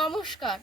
নমস্কার,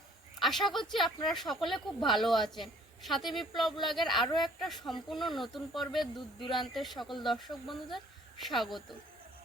আশা করছি আপনারা সকলে খুব ভালো আছেন। সাথে বিপ্লব ব্লগের আরও একটা সম্পূর্ণ নতুন পর্বে দূর দূরান্তের সকল দর্শক বন্ধুদের স্বাগত।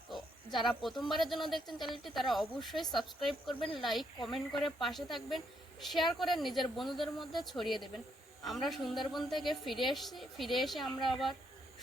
তো যারা প্রথমবারের জন্য দেখছেন চ্যানেলটি, তারা অবশ্যই সাবস্ক্রাইব করবেন, লাইক, কমেন্ট করে পাশে থাকবেন, শেয়ার করে নিজের বন্ধুদের মধ্যে ছড়িয়ে দেবেন। আমরা সুন্দরবন থেকে ফিরে এসেছি, ফিরে এসে আমরা আবার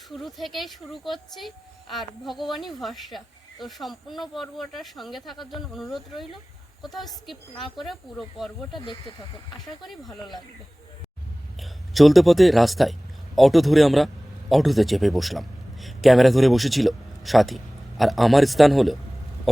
শুরু থেকেই শুরু করছি, আর ভগবানই ভরসা। তো সম্পূর্ণ পর্বটার সঙ্গে থাকার জন্য অনুরোধ রইল। কোথাও স্কিপ না করে পুরো পর্বটা দেখতে থাকুন। আশা করি ভালো লাগবে। চলতে পথে রাস্তায় অটো ধরে আমরা অটোতে চেপে বসলাম। ক্যামেরা ধরে বসেছিল সাথী আর আমার স্থান হলো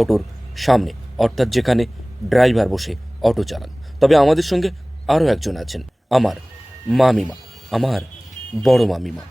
অটোর সামনে, অর্থাৎ যেখানে ড্রাইভার বসে অটো চালান। তবে আমাদের সঙ্গে আরও একজন আছেন, আমার মামিমা, আমার বড় মামিমা।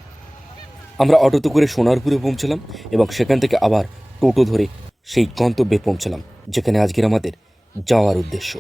আমরা অটোতে করে সোনারপুরে পৌঁছলাম এবং সেখান থেকে আবার টোটো ধরে সেই গন্তব্যে পৌঁছলাম যেখানে আজকের আমাদের যাওয়ার উদ্দেশ্য।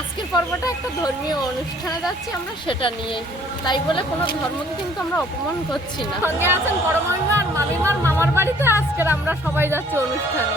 আজকের পর্বটা একটা ধর্মীয় অনুষ্ঠানে যাচ্ছি আমরা সেটা নিয়ে তাই বলে কোনো ধর্মকে কিন্তু আমরা অপমান করছি না। সঙ্গে আছেন বড় আর মামিমার মামার বাড়িতে আজকের আমরা সবাই যাচ্ছি অনুষ্ঠানে।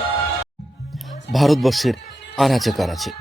ভারতবর্ষের আনাচে কানাচে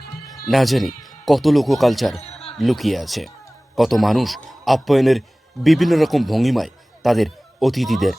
না জানি কত লোক কালচার লুকিয়ে আছে কত মানুষ আপ্যায়নের বিভিন্ন রকম ভঙ্গিমায় তাদের অতিথিদের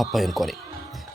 আপ্যায়ন করে।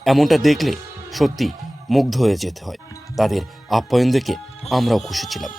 এমনটা দেখলে সত্যি মুগ্ধ হয়ে যেতে হয়। তাদের আপ্যায়ন দেখে আমরাও খুশি ছিলাম।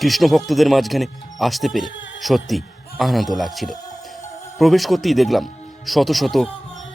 কৃষ্ণ ভক্তদের মাঝখানে আসতে পেরে সত্যি আনন্দ লাগছিল। প্রবেশ করতেই দেখলাম শত শত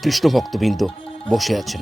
কৃষ্ণ ভক্তবৃন্দ বসে আছেন।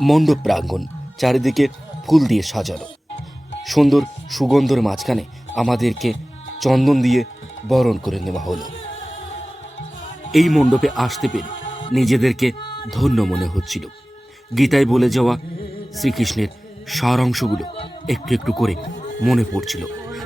মণ্ডপ প্রাঙ্গণ চারিদিকে ফুল দিয়ে সাজানো। সুন্দর সুগন্ধর মাঝখানে আমাদেরকে চন্দন দিয়ে বরণ করে নেওয়া হলো। এই মণ্ডপে আসতে পেরে নিজেদেরকে ধন্য মনে হচ্ছিল। গীতায় বলে যাওয়া শ্রীকৃষ্ণের সার অংশগুলো একটু একটু করে মনে পড়ছিল।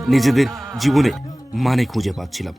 নিজেদের জীবনে মানে খুঁজে পাচ্ছিলাম।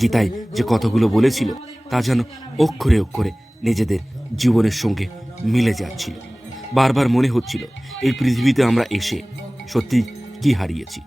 গীতায় যে কথাগুলো বলেছিল, তা যেন অক্ষরে অক্ষরে নিজেদের জীবনের সঙ্গে মিলে যাচ্ছিল। বারবার মনে হচ্ছিল, এই পৃথিবীতে আমরা এসে সত্যি কি হারিয়েছি?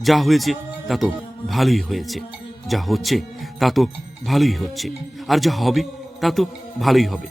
যা হয়েছে, তা তো ভালোই হয়েছে। যা হচ্ছে, তা তো ভালোই হচ্ছে। আর যা হবে তা তো ভালোই হবে।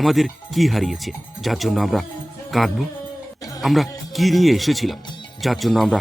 আমাদের কি হারিয়েছে, যার জন্য আমরা কাঁদব? আমরা কি নিয়ে এসেছিলাম, যার জন্য আমরা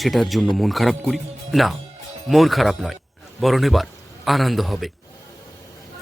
সেটার জন্য মন খারাপ করি? না, মন খারাপ নয়, বরং এবার আনন্দ হবে।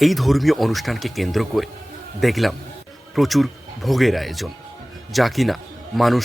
এই ধর্মীয় অনুষ্ঠানকে কেন্দ্র করে দেখলাম প্রচুর ভোগের আয়োজন, যা কিনা মানুষ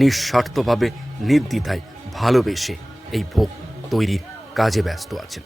নিঃস্বার্থভাবে, নির্দ্বিধায় ভালোবেসে এই ভোগ তৈরির কাজে ব্যস্ত আছেন।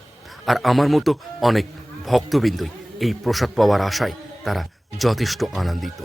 আর আমার মতো অনেক ভক্তবৃন্দই এই প্রসাদ পাওয়ার আশায় তারা যথেষ্ট আনন্দিত।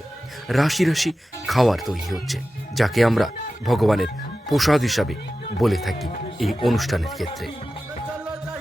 রাশি রাশি খাওয়ার তৈরি হচ্ছে, যাকে আমরা ভগবানের প্রসাদ হিসাবে বলে থাকি এই অনুষ্ঠানের ক্ষেত্রে।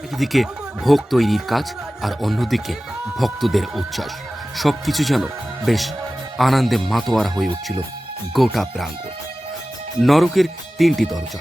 একদিকে ভোগ তৈরির কাজ আর অন্যদিকে ভক্তদের উচ্ছ্বাস সব কিছু যেন বেশ আনন্দে মাতোয়ারা হয়ে উঠছিল গোটা প্রাঙ্গণ। নরকের তিনটি দরজা,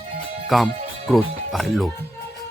কাম, ক্রোধ আর লোভ,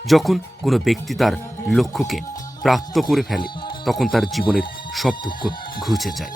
যখন কোনো ব্যক্তি তার লক্ষ্যকে প্রাপ্ত করে ফেলে তখন তার জীবনের সব দুঃখ ঘুচে যায়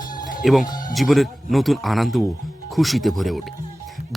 এবং জীবনের নতুন আনন্দ ও খুশিতে ভরে ওঠে।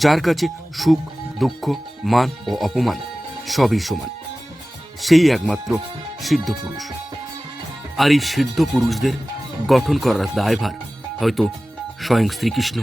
যার কাছে সুখ, দুঃখ, মান ও অপমান সবই সমান। সেই একমাত্র সিদ্ধ পুরুষ। আর এই সিদ্ধ পুরুষদের গঠন করার দায়ভার হয়তো স্বয়ং শ্রীকৃষ্ণ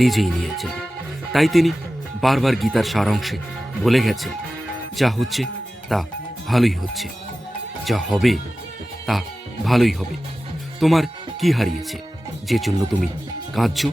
নিজেই নিয়েছেন। তাই তিনি বারবার গীতার সারাংশে বলে গেছেন, যা হচ্ছে তা ভালোই হচ্ছে। যা হবে তা ভালোই হবে। তোমার কি হারিয়েছে? যে জন্য তুমি কাঁদছ?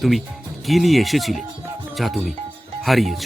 তুমি কি নিয়ে এসেছিলে যা তুমি হারিয়েছ?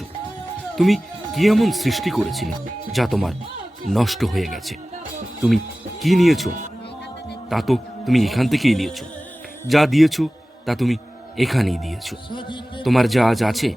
তুমি কি এমন সৃষ্টি করেছিলে যা তোমার নষ্ট হয়ে গেছে? তুমি কি নিয়েছ? তা তো তুমি এখান থেকেই নিয়েছো। যা দিয়েছ, তা তুমি এখানেই দিয়েছ। তোমার যা আজ আছে,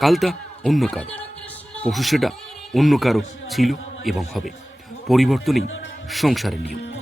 কাল তা অন্য কারও। পশু সেটা অন্য কারও ছিল এবং হবে। পরিবর্তনই সংসারের নিয়ম।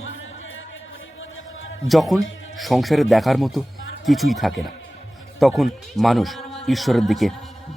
যখন সংসারে দেখার মতো কিছুই থাকে না, তখন মানুষ ঈশ্বরের দিকে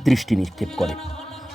দৃষ্টি নিক্ষেপ করে।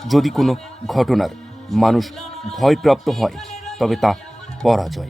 যদি কোনো ঘটনার মানুষ ভয়প্রাপ্ত হয়, তবে তা পরাজয়।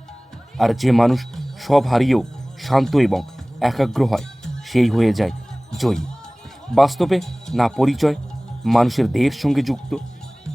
আর যে মানুষ সব হারিয়েও শান্ত এবং একাগ্র হয়, সেই হয়ে যায় জয়ী। বাস্তবে না পরিচয় মানুষের দেহের সঙ্গে যুক্ত,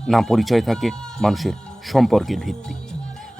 না পরিচয় থাকে মানুষের সম্পর্কের ভিত্তি।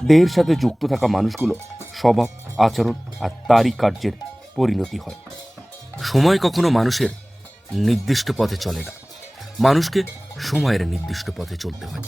দেহের সাথে যুক্ত থাকা মানুষগুলো স্বভাব, আচরণ আর তারই কার্যের পরিণতি হয়। সময় কখনো মানুষের নির্দিষ্ট পথে চলে না। মানুষকে সময়ের নির্দিষ্ট পথে চলতে হয়।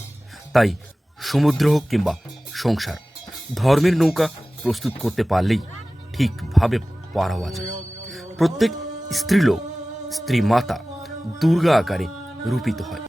তাই সমুদ্র হোক কিংবা সংসার, ধর্মের নৌকা প্রস্তুত করতে পারলেই ঠিকভাবে পার হওয়া যায়। প্রত্যেক স্ত্রীলোক স্ত্রী মাতা দুর্গা আকারে রূপিত হয়।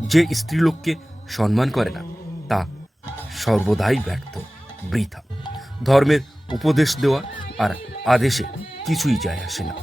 যে স্ত্রীলোককে সম্মান করে না, তা সর্বদাই ব্যর্থ, বৃথা। ধর্মের উপদেশ দেওয়া আর আদেশে কিছুই যায় আসে না।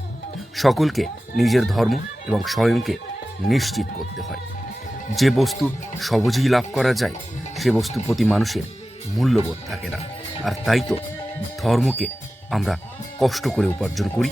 সকলকে নিজের ধর্ম এবং স্বয়ংকে নিশ্চিত করতে হয়। যে বস্তু সহজেই লাভ করা যায়, সে বস্তু প্রতি মানুষের মূল্যবোধ থাকে না। আর তাই তো ধর্মকে আমরা কষ্ট করে উপার্জন করি,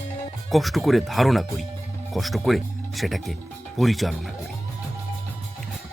কষ্ট করে ধারণা করি, কষ্ট করে সেটাকে পরিচালনা করি।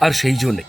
আর সেই জন্যে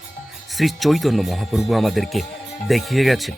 শ্রী চৈতন্য মহাপ্রভু আমাদেরকে দেখিয়ে গেছেন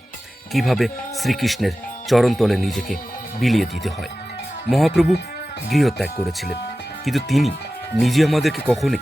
কীভাবে শ্রীকৃষ্ণের চরণতলে নিজেকে বিলিয়ে দিতে হয়। মহাপ্রভু গৃহত্যাগ করেছিলেন, কিন্তু তিনি নিজে আমাদেরকে কখনোই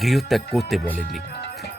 গৃহত্যাগ করতে বলেননি।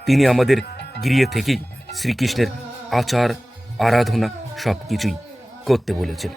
তিনি আমাদের গৃহে থেকেই শ্রীকৃষ্ণের আচার, আরাধনা সব কিছুই করতে বলেছেন।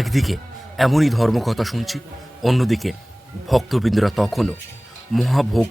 একদিকে এমনই ধর্মকথা শুনছি, অন্যদিকে ভক্তবৃন্দরা তখনও মহাভোগ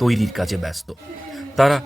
তৈরির কাজে ব্যস্ত। তারা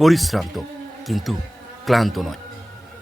পরিশ্রান্ত, কিন্তু ক্লান্ত নয়।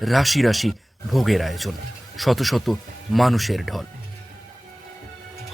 রাশি রাশি ভোগের আয়োজন, শত শত মানুষের ঢল।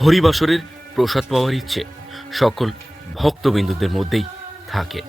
হরিবাসরের প্রসাদ পাওয়ার ইচ্ছে সকল ভক্তবিন্দুদের মধ্যেই থাকে।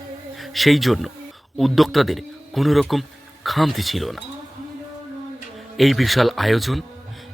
সেই জন্য উদ্যোক্তাদের কোনো রকম খামতি ছিল না। এই বিশাল আয়োজন,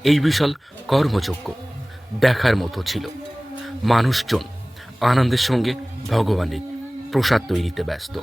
এই বিশাল কর্মযজ্ঞ দেখার মতো ছিল। মানুষজন আনন্দের সঙ্গে ভগবানের প্রসাদ তৈরিতে ব্যস্ত।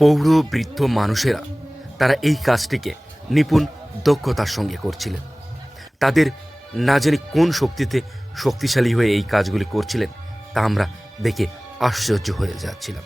পৌর বৃদ্ধ মানুষেরা তারা এই কাজটিকে নিপুণ দক্ষতার সঙ্গে করছিলেন। তাদের না জানি কোন শক্তিতে শক্তিশালী হয়ে এই কাজগুলি করছিলেন, তা আমরা দেখে আশ্চর্য হয়ে যাচ্ছিলাম।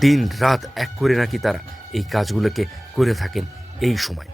দিন রাত এক করে নাকি তারা এই কাজগুলোকে করে থাকেন এই সময়।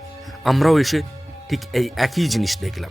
আমরাও এসে ঠিক এই একই জিনিস দেখলাম।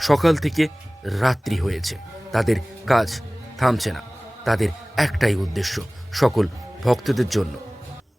সকাল থেকে রাত্রি হয়েছে, তাদের কাজ থামছে না। তাদের একটাই উদ্দেশ্য সকল ভক্তদের জন্য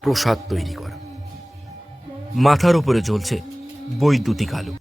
প্রসাদ তৈরি করা। মাথার উপরে জ্বলছে বৈদ্যুতিক আলো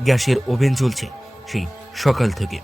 গ্যাসের ওভেন জ্বলছে সেই সকাল থেকে।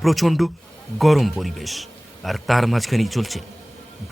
প্রচণ্ড গরম পরিবেশ আর তার মাঝখানেই চলছে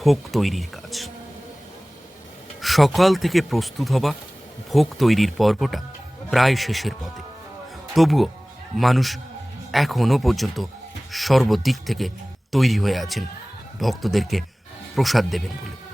ভোগ তৈরির কাজ। সকাল থেকে প্রস্তুত হওয়া ভোগ তৈরির পর্বটা প্রায় শেষের পথে। তবুও মানুষ এখনও পর্যন্ত সর্বদিক থেকে তৈরি হয়ে আছেন। ভক্তদেরকে প্রসাদ দেবেন বলে।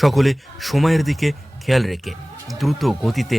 সকলে সময়ের দিকে খেয়াল রেখে দ্রুত গতিতে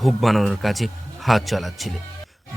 ভোগ বানানোর কাজে হাত চালাচ্ছিলেন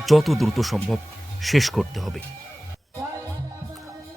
যত দ্রুত সম্ভব শেষ করতে হবে।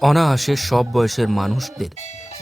অনায়াসে সব বয়সের মানুষদের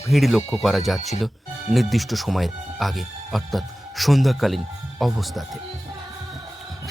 ভিড় লক্ষ্য করা যাচ্ছিল নির্দিষ্ট সময়ের আগে, অর্থাৎ সন্ধ্যাকালীন অবস্থাতে।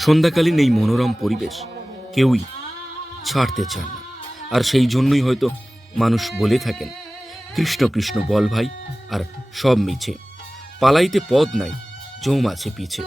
সন্ধ্যাকালীন এই মনোরম পরিবেশ কেউই ছাড়তে চান না। আর সেই জন্যই হয়তো মানুষ বলে থাকেন কৃষ্ণ কৃষ্ণ বল ভাই, আর সব মিছে। পালাইতে পদ নাই, জম আছে পিছে।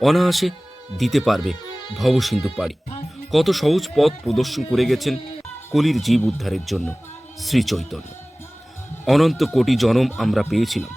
অনায়াসে দিতে পারবে ভবসিন্ধু পাড়ি। কত সহজ পথ প্রদর্শন করে গেছেন কলির জীব উদ্ধারের জন্য শ্রী চৈতন্য। অনন্ত কোটি জনম আমরা পেয়েছিলাম।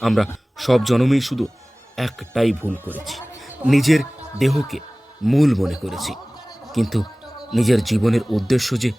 আমরা সব জনমেই শুধু একটাই ভুল করেছি। নিজের দেহকে মূল মনে করেছি। কিন্তু নিজের জীবনের উদ্দেশ্য যে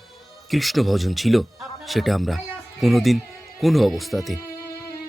কৃষ্ণ ভজন ছিল, সেটা আমরা কোনোদিন কোনো অবস্থাতে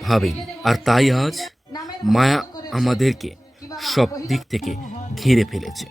ভাবিনি। আর তাই আজ মায়া আমাদেরকে সব দিক থেকে ঘিরে ফেলেছে।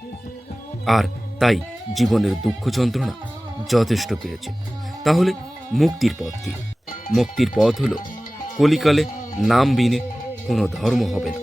আর তাই জীবনের দুঃখ যন্ত্রণা যথেষ্ট পেয়েছে। তাহলে মুক্তির পথ কি? মুক্তির পথ হলো, কলিকালে নাম বিনে কোনো ধর্ম হবে না।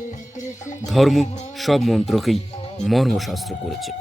ধর্ম সব মন্ত্রকেই মর্মশাস্ত্র করেছে।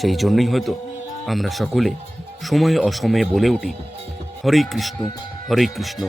সেই জন্যই হয়তো আমরা সকলে সময়ে অসময়ে বলে উঠি, হরে কৃষ্ণ হরে কৃষ্ণ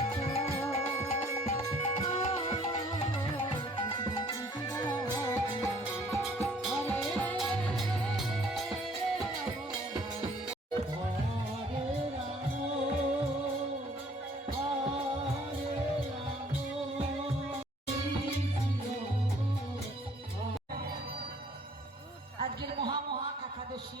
মহা মহা একাদশী।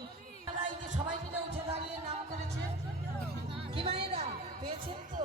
এই যে সবাই মিলে উঠে দাঁড়িয়ে নাম করেছে। কি ভাইরা পেয়েছেন তো।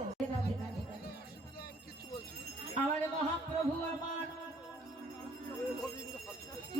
আমার মহাপ্রভু আমার।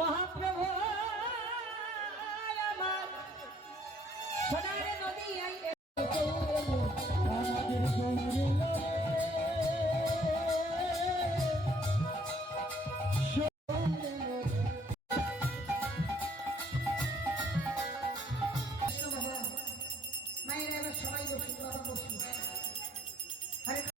মহাপ্রভু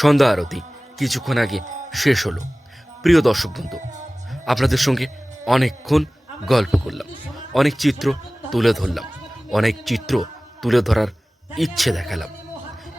সন্ধ্যা আরতি কিছুক্ষণ আগে শেষ হলো। প্রিয় দর্শক বন্ধু, আপনাদের সঙ্গে অনেকক্ষণ গল্প করলাম, অনেক চিত্র তুলে ধরলাম, অনেক চিত্র তুলে ধরার ইচ্ছে দেখালাম।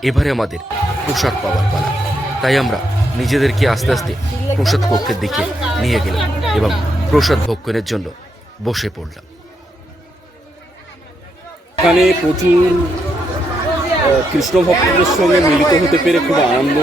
এবারে আমাদের প্রসাদ পাওয়ার পালা। তাই আমরা নিজেদেরকে আস্তে আস্তে প্রসাদ কক্ষের দিকে নিয়ে গেলাম এবং প্রসাদ ভক্ষণের জন্য বসে পড়লাম। এখানে প্রচুর কৃষ্ণ ভক্তদের সঙ্গে মিলিত হতে পেরে খুব আনন্দ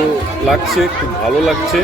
লাগছে, খুব ভালো লাগছে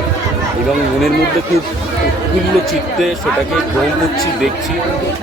এবং মনের মধ্যে খুব উৎফুল্ল চিত্তে সেটাকে গ্রহণ করছি, দেখছি।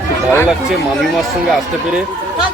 খুব ভালো লাগছে, মামিমার সঙ্গে আসতে পেরে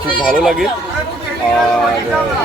খুব ভালো লাগে। আর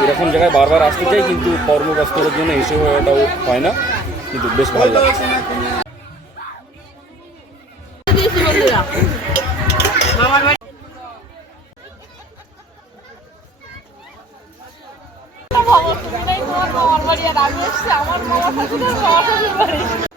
এরকম জায়গায় বারবার আসতে চাই, কিন্তু কর্মব্যস্ততার জন্য এসে ওটাও হয় না, কিন্তু বেশ ভালো লাগছে আমার মামা ঠাকুর বাড়ি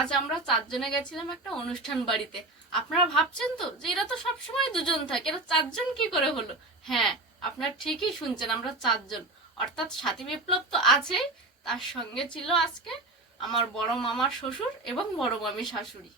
আজ আমরা চারজনে গেছিলাম একটা অনুষ্ঠান বাড়িতে। আপনারা ভাবছেন তো যে এরা তো সবসময় দুজন থাকে, এরা চারজন কি করে হলো? হ্যাঁ আপনারা ঠিকই শুনছেন আমরা চারজন। অর্থাৎ সাথী বিপ্লব তো আছেই তার সঙ্গে ছিল আজকে আমার বড় মামার শ্বশুর এবং বড় মামি শাশুড়ি।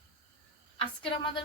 আজকের আমাদের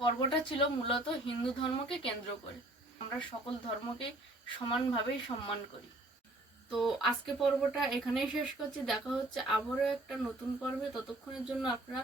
পর্বটা ছিল মূলত হিন্দু ধর্মকে কেন্দ্র করে। আমরা সকল ধর্মকে সমানভাবেই সম্মান করি। তো আজকে পর্বটা এখানেই শেষ করছি। দেখা হচ্ছে আবারও একটা নতুন পর্বে। ততক্ষণের জন্য আপনারা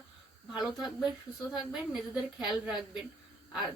ভালো থাকবেন, সুস্থ থাকবেন, নিজেদের খেয়াল রাখবেন। আর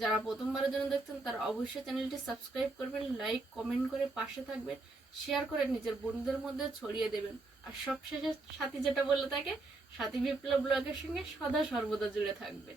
যারা প্রথমবারের জন্য দেখছেন, তারা অবশ্যই চ্যানেলটি সাবস্ক্রাইব করবেন, লাইক, কমেন্ট করে পাশে থাকবেন, শেয়ার করে নিজের বন্ধুদের মধ্যে ছড়িয়ে দেবেন। আর সবশেষে সাথী যেটা বলে থাকে, সাথী বিপ্লব ব্লগের সঙ্গে সদা সর্বদা জুড়ে থাকবে